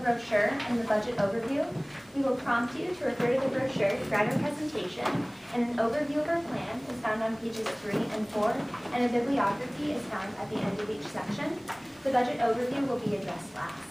brochure and the budget overview, we will prompt you to refer to the brochure throughout our presentation, and an overview of our plan is found on pages three and four, and a bibliography is found at the end of each section. The budget overview will be addressed last.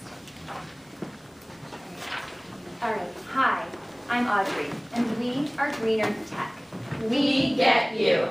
All right, hi, I'm Audrey, and we are Greener Tech. We get you.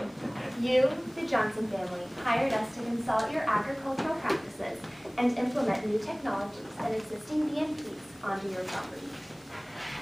You, the Johnson family, hired us to consult your agricultural practices and implement new technologies and existing BMPs onto your property.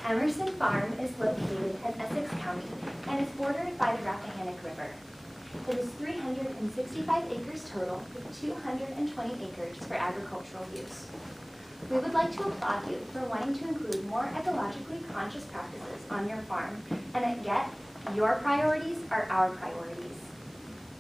Emerson Farm is located in Essex County and is bordered by the Rappahannock River. It is 365 acres total with 220 acres for agricultural use. We would like to applaud you for wanting to include more ecologically conscious practices on your farm and yet your priorities are our priorities.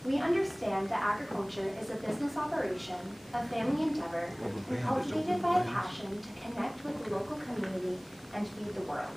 We understand that agriculture is a business operation, a family endeavor, and cultivated by a passion to connect with the local community and feed the world.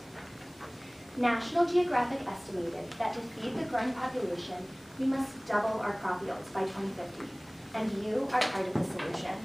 National Geographic estimated that to feed the growing population, we must double our crop yields by 2050, and you are part of the solution.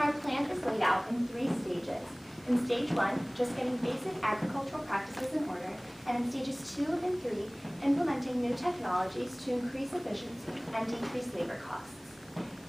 Our plan is laid out in three stages. In stage one, just getting basic agricultural practices in order, and in stages two and three, implementing new technologies to increase efficiency and decrease labor costs.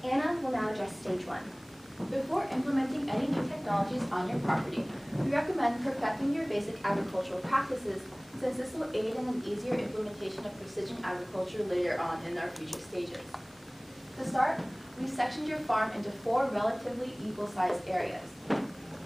Anna will now address stage one. Before implementing any new technologies on your property, we recommend perfecting your basic agricultural practices since this will aid in an easier implementation of precision agriculture later on in our future stages. To start, we've sectioned your farm into four relatively equal-sized areas.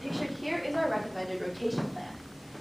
Pictured here is our recommended rotation plan.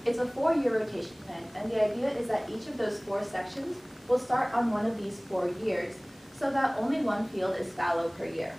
It's a four-year rotation plan, and the idea is that each of those four sections will start on one of these four years, so that only one field is fallow per year.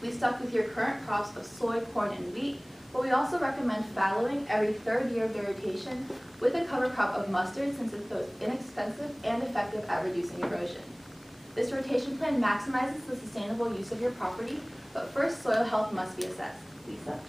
We stuck with your current crops of soy, corn, and wheat, but we also recommend fallowing every third year of the rotation with a cover crop of mustard since it's both inexpensive and effective at reducing erosion. This rotation plan maximizes the sustainable use of your property, but first soil health must be assessed. Lisa?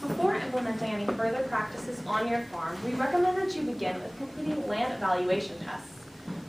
Before implementing any further practices on your farm, we recommend that you begin with completing land evaluation tests.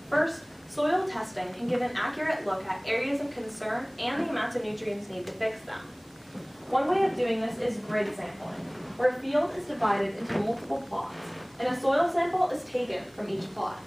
First, soil testing can give an accurate look at areas of concern and the amounts of nutrients needed to fix them. One way of doing this is grid sampling, where a field is divided into multiple plots, and a soil sample is taken from each plot.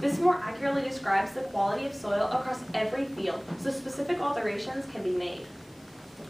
This more accurately describes the quality of soil across every field, so specific alterations can be made.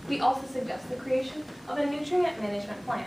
We also suggest the creation of a nutrient management plan.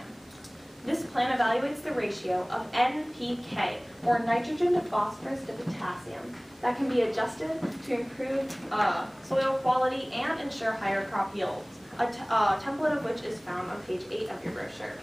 This plan evaluates the ratio of NPK, or nitrogen to phosphorus to potassium, that can be adjusted to improve uh, soil quality and ensure higher crop yields, a uh, template of which is found on page 8 of your brochure.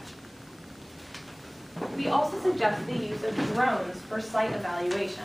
We also suggest the use of drones for site evaluation.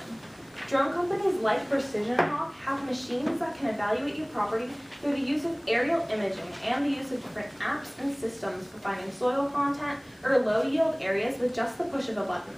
Drone companies like PrecisionHawk have machines that can evaluate your property through the use of aerial imaging and the use of different apps and systems for finding soil content or low yield areas with just the push of a button.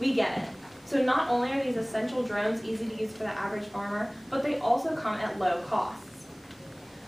We get it. So not only are these essential drones easy to use for the average farmer, but they also come at low costs.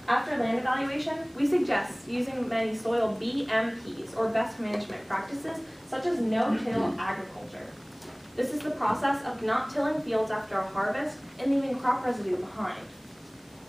After land evaluation, we suggest using many soil BMPs, or best management practices, such as no-till agriculture. This is the process of not tilling fields after a harvest and leaving crop residue behind.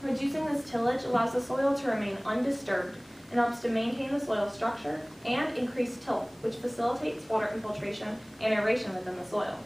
Reducing this tillage allows the soil to remain undisturbed and helps to maintain the soil structure and increase tilth, which facilitates water infiltration and aeration within the soil.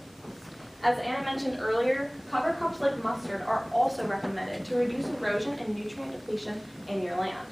As Anna mentioned earlier, cover crops like mustard are also recommended to reduce erosion and nutrient depletion in your land.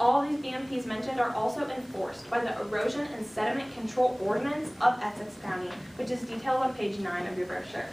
All these BMPs mentioned are also enforced by the Erosion and Sediment Control Ordinance of Essex County, which is detailed on page 9 of your brochure.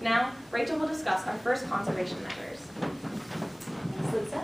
Now, Rachel will discuss our first conservation measures. Thanks, Lisa.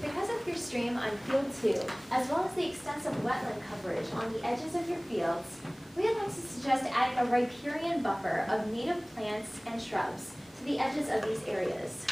Because of your stream on field two, as well as the extensive wetland coverage on the edges of your fields, we would like to suggest adding a riparian buffer of native plants and shrubs to the edges of these areas.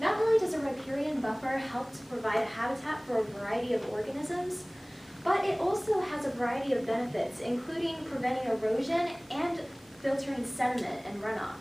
Not only does a riparian buffer help to provide habitat for a variety of organisms, but it also has a variety of benefits, including preventing erosion and filtering sediment and runoff.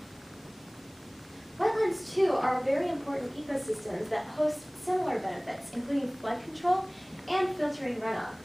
Wetlands, too, are very important ecosystems that host similar benefits, including flood control and filtering runoff.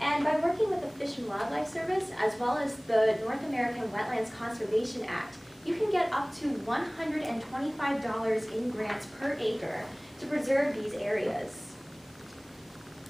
And by working with the Fish and Wildlife Service, as well as the North American Wetlands Conservation Act, you can get up to $125 in grants per acre to preserve these areas.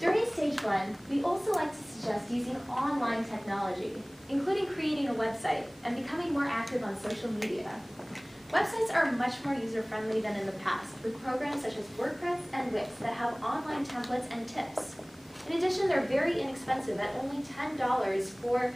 During stage one, we also like to suggest using online technology, including creating a website and becoming more active on social media. Websites are much more user-friendly than in the past, with programs such as WordPress and Wix that have online templates and tips. In addition, they're very inexpensive at only $10 for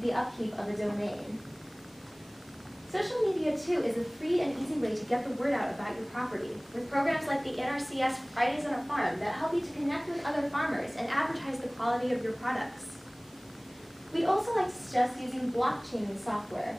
the upkeep of a domain. Social media too is a free and easy way to get the word out about your property, with programs like the NRCS Fridays on a Farm that help you to connect with other farmers and advertise the quality of your products. We'd also like to suggest using blockchain software.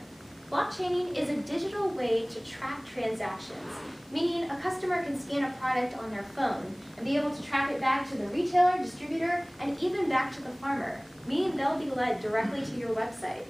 Blockchaining is a digital way to track transactions, meaning a customer can scan a product on their phone and be able to track it back to the retailer, distributor, and even back to the farmer, meaning they'll be led directly to your website.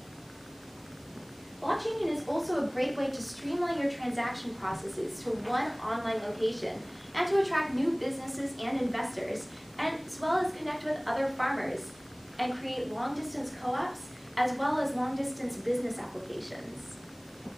Blockchaining is also a great way to streamline your transaction processes to one online location and to attract new businesses and investors, and as well as connect with other farmers and create long-distance co-ops as well as long-distance business applications.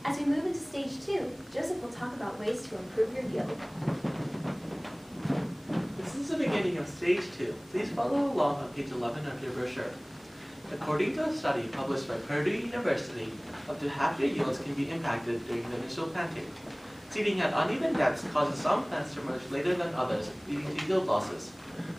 As we move into stage two, Joseph will talk about ways to improve your yield. This is the beginning of stage two. Please follow along on page 11 of your brochure. According to a study published by Purdue University, up to half your yields can be impacted during the initial planting. Seeding at uneven depths causes some plants to emerge later than others, leading to yield losses.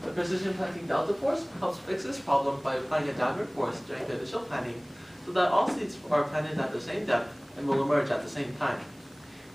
The precision planting delta force helps fix this problem by applying a downward force during the initial planting so that all seeds are planted at the same depth and will emerge at the same time.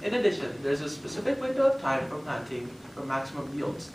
In addition, there is a specific window of time for planting for maximum yields.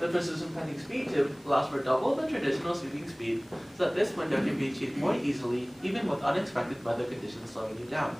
The precision planting speed tube allows for double the traditional seeding speed so that this window can be achieved more easily even with unexpected weather conditions slowing you down.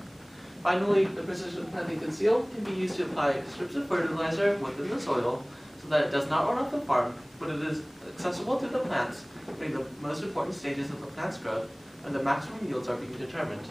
Finally, the precision planting conceal can be used to apply strips of fertilizer within the soil so that it does not run off the farm, but it is accessible to the plants during the most important stages of the plant's growth when the maximum yields are being determined.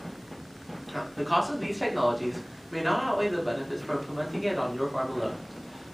Now, the cost of these technologies may not outweigh the benefits for implementing it on your farm alone.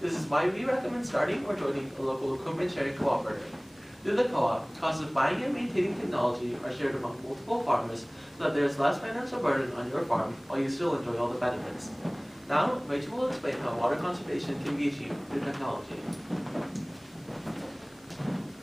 This is why we recommend starting or joining a local equipment sharing cooperative. Through the co-op, costs of buying and maintaining technology are shared among multiple farmers so that there is less financial burden on your farm while you still enjoy all the benefits. Now, Rachel will explain how water conservation can be achieved through technology.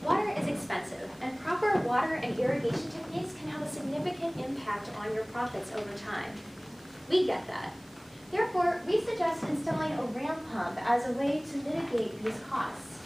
Water is expensive, and proper water and irrigation techniques can have a significant impact on your profits over time. We get that. Therefore, we suggest installing a ram pump as a way to mitigate these costs.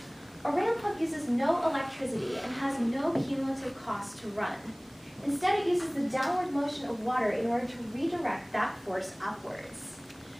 A ram pump uses no electricity and has no cumulative cost to run. Instead, it uses the downward motion of water in order to redirect that force upwards.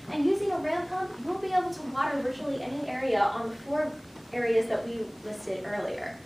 And using a ram pump, we'll be able to water virtually any area on the four areas that we listed earlier.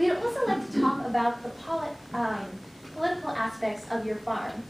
We'd also like to talk about the poli um, political aspects of your farm.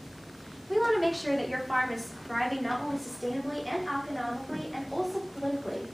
We want to make sure that your farm is thriving not only sustainably and economically, and also politically.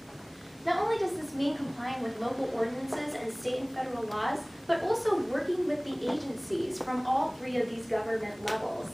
Not only does this mean complying with local ordinances and state and federal laws, but also working with the agencies from all three of these government levels.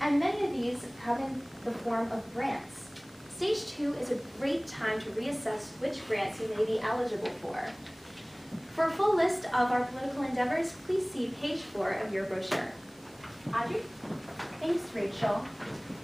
And many of these come in the form of grants. Stage two is a great time to reassess which grants you may be eligible for. For a full list of our political endeavors, please see page four of your brochure. Audrey? Thanks, Rachel.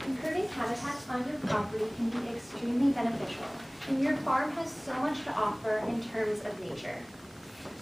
Improving habitats on your property can be extremely beneficial, and your farm has so much to offer in terms of nature.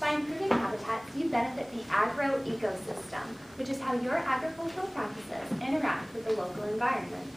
By improving habitats, you benefit the agro-ecosystem, which is how your agricultural practices interact with the local environment.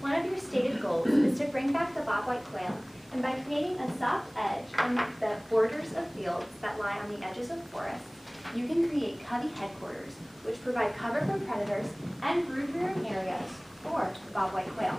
One of your stated goals is to bring back the bobwhite quail, and by creating a soft edge on the borders of fields that lie on the edges of forests, you can create covey headquarters, which provide cover from predators and brood rearing areas for bobwhite quail.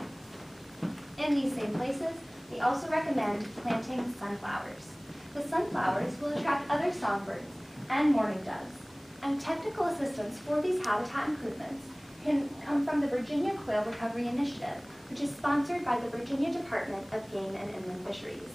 In these same places, we also recommend planting sunflowers. The sunflowers will attract other songbirds and mourning doves. And technical assistance for these habitat improvements can come from the Virginia Quail Recovery Initiative, which is sponsored by the Virginia Department of Game and Inland Fisheries.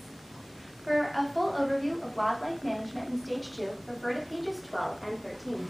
For a full overview of wildlife management in stage two, refer to pages 12 and 13.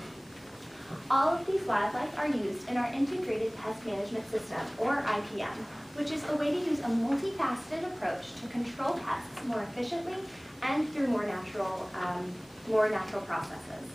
All of these wildlife are used in our Integrated Pest Management System, or IPM, which is a way to use a multifaceted approach to control pests more efficiently and through more natural, um, more natural processes.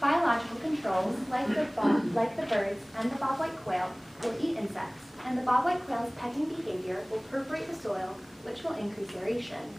Biological controls, like the, bob, like the birds and the bobwhite quail, will eat insects, and the bobwhite quail's pecking behavior will perforate the soil, which will increase aeration.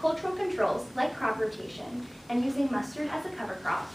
Cultural controls, like crop rotation and using mustard as a cover crop,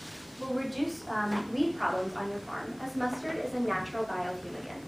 will reduce um, weed problems on your farm as mustard is a natural biofumigant.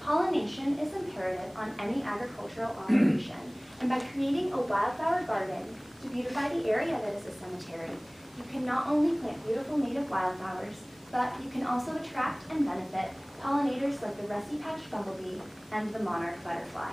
Pollination is imperative on any agricultural operation, and by creating a wildflower garden to beautify the area that is a cemetery, you can not only plant beautiful native wildflowers, but you can also attract and benefit pollinators like the rusty patched bumblebee and the monarch butterfly.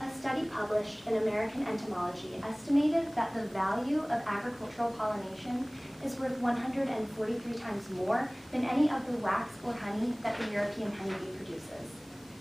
A study published in American Entomology estimated that the value of agricultural pollination is worth 143 times more than any of the wax or honey that the European honeybee produces.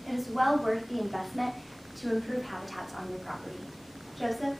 It is well worth the investment to improve habitats on your property. Joseph?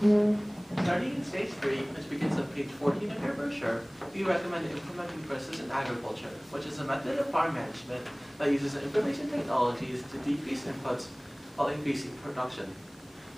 Mm. Starting in stage three, which begins on page 14 of your brochure, we recommend implementing precision agriculture, which is a method of farm management that uses information technologies to decrease inputs while increasing production.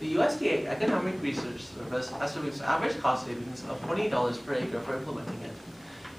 The USDA Economic Research Service estimates average cost savings of $20 per acre for implementing it.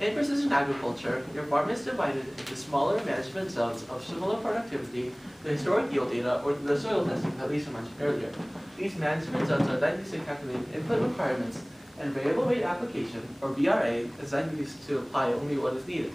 In precision agriculture, your farm is divided into smaller management zones of similar productivity, the historic yield data, or the soil testing that Lisa mentioned earlier. These management zones are then used to calculate input requirements, and variable rate application, or VRA, is then used to apply only what is needed.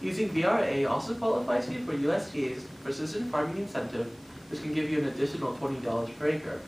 Using VRA also qualifies you for USDA's precision farming incentive, which can give you an additional $20 per acre.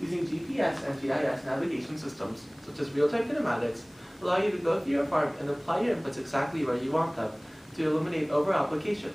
Using GPS and GIS navigation systems, such as real-time kinematics, allow you to go through your farm and apply your inputs exactly where you want them to eliminate over-application.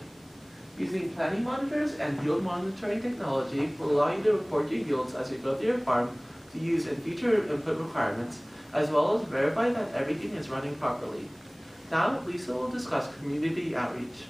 Using planning monitors and yield monitoring technology will allow you to record your yields as you go through your farm to use in future input requirements, as well as verify that everything is running properly. Now, Lisa will discuss community outreach.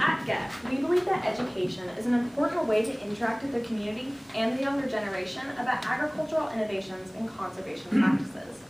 At GET, we believe that education is an important way to interact with the community and the younger generation about agricultural innovations and conservation mm-hmm. practices.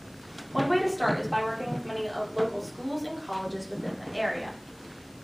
One way to start is by working with many of local schools and colleges within the area.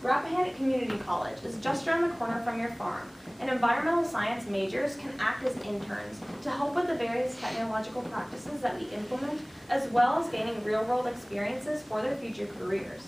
Rappahannock Community College is just around the corner from your farm, and environmental science majors can act as interns to help with the various technological practices that we implement, as well as gaining real-world experiences for their future careers.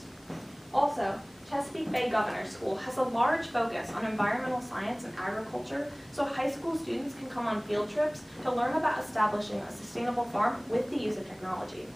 Also, Chesapeake Bay Governor School has a large focus on environmental science and agriculture, so high school students can come on field trips to learn about establishing a sustainable farm with the use of technology.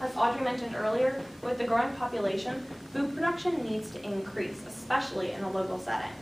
As Audrey mentioned earlier, with the growing population, food production needs to increase, especially in a local setting.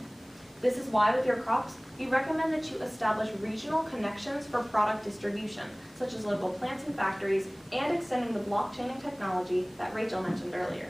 This is why with your crops, we recommend that you establish regional connections for product distribution, such as local plants and factories, and extending the blockchain and technology that Rachel mentioned earlier.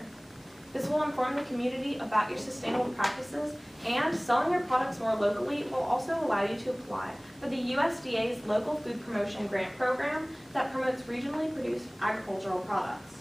This will inform the community about your sustainable practices, and selling your products more locally will also allow you to apply for the USDA's Local Food Promotion Grant Program that promotes regionally produced agricultural products.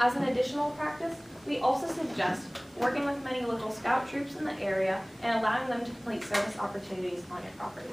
As an additional practice, we also suggest working with many local scout troops in the area and allowing them to complete service opportunities on your property.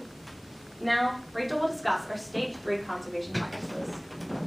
Now, Rachel will discuss our stage three conservation practices.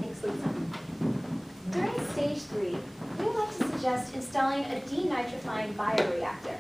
Thanks, Lisa. During stage three, we would like to suggest installing a denitrifying bioreactor.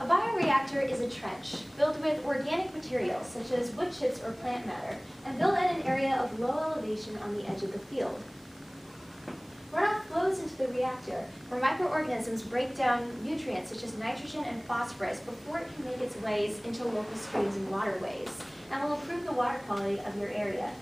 A bioreactor is a trench filled with organic materials such as wood chips or plant matter and built at an area of low elevation on the edge of the field. Runoff flows into the reactor where microorganisms break down nutrients such as nitrogen and phosphorus before it can make its ways into local streams and waterways and will improve the water quality of your area.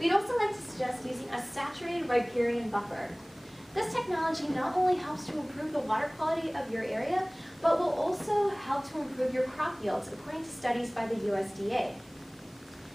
We'd also like to suggest using a saturated riparian buffer. This technology not only helps to improve the water quality of your area, but will also help to improve your crop yields according to studies by the USDA.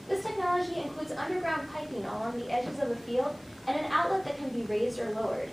This technology includes underground piping along the edges of a field and an outlet that can be raised or lowered.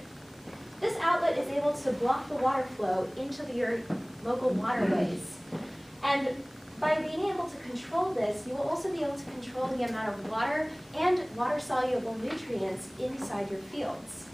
This outlet is able to block the water flow into your local waterways. And by being able to control this, you will also be able to control the amount of water and water-soluble nutrients inside your fields.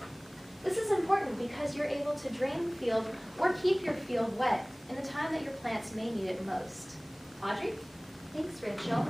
This is important because you're able to drain the field or keep your field wet in the time that your plants may need it most. Audrey? Thanks, Rachel.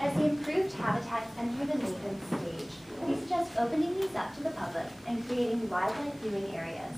As the improved habitats enter the maintenance stage, we suggest opening these up to the public and creating wildlife viewing areas.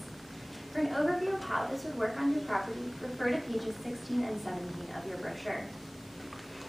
For an overview of how this would work on your property, refer to pages 16 and 17 of your brochure.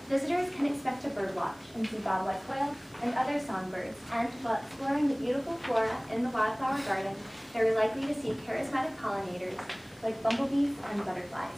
Visitors can expect to birdwatch and see bobwhite quail and other songbirds, and while exploring the beautiful flora in the wildflower garden, they're likely to see charismatic pollinators like bumblebees and butterflies.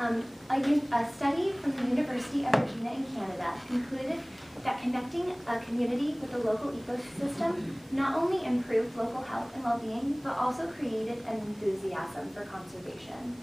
Um, a, a study from the University of Regina in Canada concluded that connecting a community with the local ecosystem not only improved local health and well-being, but also created an enthusiasm for conservation.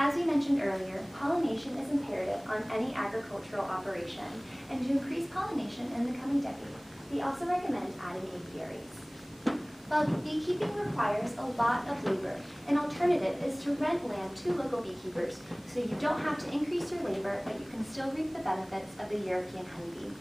As we mentioned earlier, pollination is imperative on any agricultural operation, and to increase pollination in the coming decade, we also recommend adding apiaries. While beekeeping requires a lot of labor, an alternative is to rent land to local beekeepers so you don't have to increase your labor, but you can still reap the benefits of the European honeybee.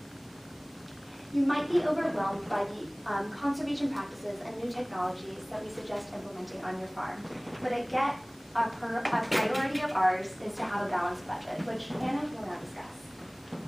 You might be overwhelmed by the um, conservation practices and new technologies that we suggest implementing on your farm, but I get a, per, a priority of ours is to have a balanced budget, which Anna will now discuss.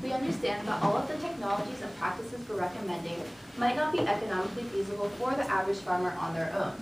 We understand that all of the technologies and practices we're recommending might not be economically feasible for the average farmer on their own.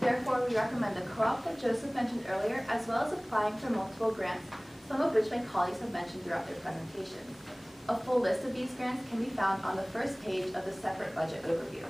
Therefore, we recommend the co-op that Joseph mentioned earlier, as well as applying for multiple grants, some of which my colleagues have mentioned throughout their presentations. A full list of these grants can be found on the first page of the separate budget overview.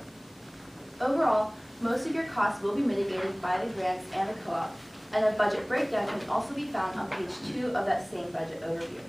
Overall, most of your costs will be mitigated by the grants and the co-op, and a budget breakdown can also be found on page two of that same budget overview.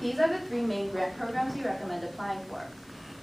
These are the three main grant programs we recommend applying for.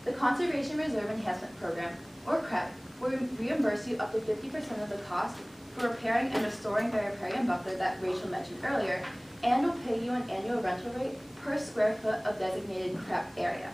The Conservation Reserve Enhancement Program, or CREP, will reimburse you up to 50% of the cost for repairing and restoring the riparian buffer that Rachel mentioned earlier, and will pay you an annual rental rate per square foot of designated CREP area.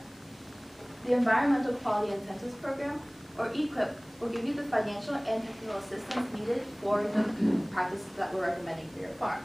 The Environmental Quality Incentives Program, or EQIP, will give you the financial and technical assistance needed for the practices that we're recommending for your farm.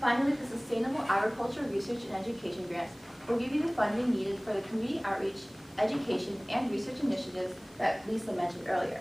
Finally, the Sustainable Agriculture Research and Education Grants will give you the funding needed for the community outreach, education, and research initiatives that Lisa mentioned earlier.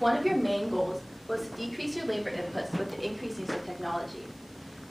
One of your main goals was to decrease your labor inputs with the increased use of technology.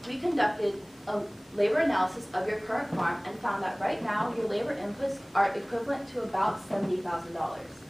We conducted a labor analysis of your current farm and found that right now, your labor inputs are equivalent to about $70,000.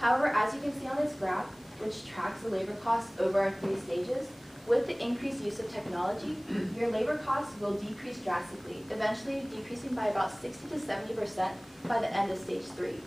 However, as you can see on this graph, which tracks the labor costs over our three stages, with the increased use of technology, your labor costs will decrease drastically, eventually decreasing by about 60 to 70% by the end of stage three.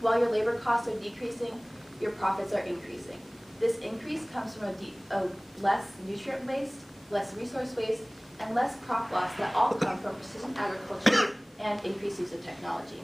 While your labor costs are decreasing, your profits are increasing. This increase comes from a, a less nutrient waste, less resource waste, and less crop loss that all come from precision agriculture and increased use of technology.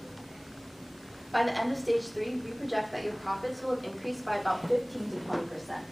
By the end of stage three, we project that your profits will have increased by about 15 to 20 percent.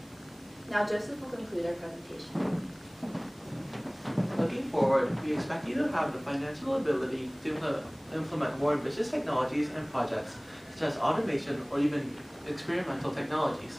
Now Joseph will conclude our presentation. Looking forward, we expect you to have the financial ability to implement- implement more ambitious technologies and projects such as automation or even experimental technologies.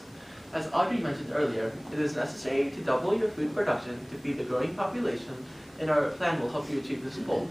As Audrey mentioned earlier, it is necessary to double your food production to feed the growing population, and our plan will help you achieve this goal.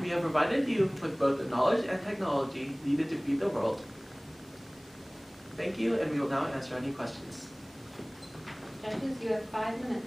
We have provided you with both the knowledge and technology needed to feed the world. Thank you, and we will now answer any questions. Judges, you have five minutes.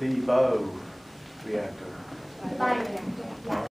The bow reactor. The bioreactor, yes.